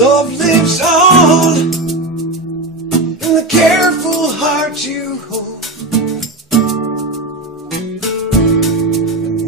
Love lives on in the careful heart you hold.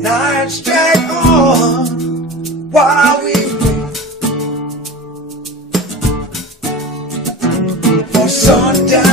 Nights drag on while we wait for sundown.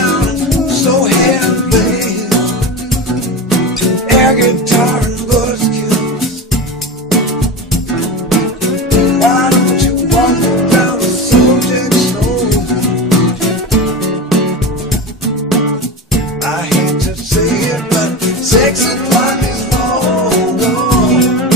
I hate to say it, but six o'clock is long gone.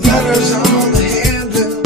Letters on the handbill.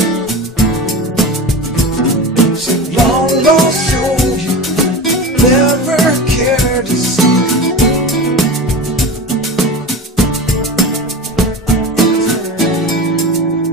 So long lost show you never cared to see.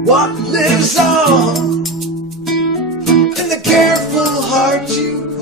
What lives on in the careful heart you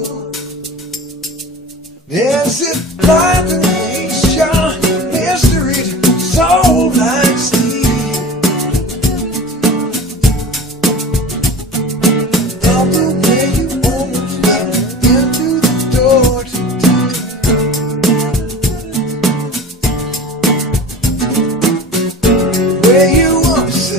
Is it blind